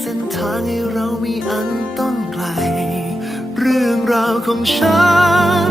เส้นทางให้เรามีอันต้องไกล เรื่องราวของฉัน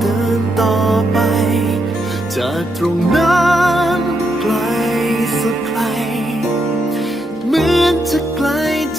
เดินต่อไป จากตรงนั้นไกลสุดไกล เหมือนจะไกล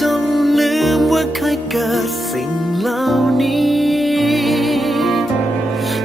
จนลืมว่าเคยเกิดสิ่งเหล่านี้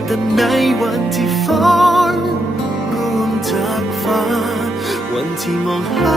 แต่ในวันที่ฝนร่วงจากฟ้า วันที่มองหา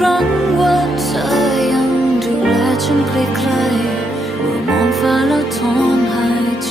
ครั้งว่าเธอยังดูแลฉันใกล้ๆเมื่อมองฟ้าแล้วถอนหายใจ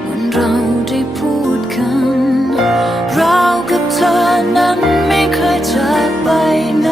เหมือนเราได้พูดกัน เรากับเธอนั้นไม่เคยจากไปไหน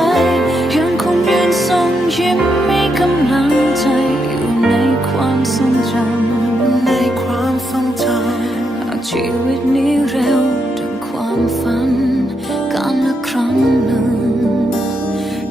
ยังคงยืนส่งยิ้มให้กำลังใจอยู่ในความทรงจำในความทรงจำหากชีวิตนี้เร็วดังความฝัน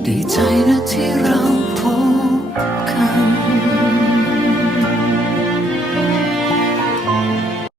ดีใจนะที่เรา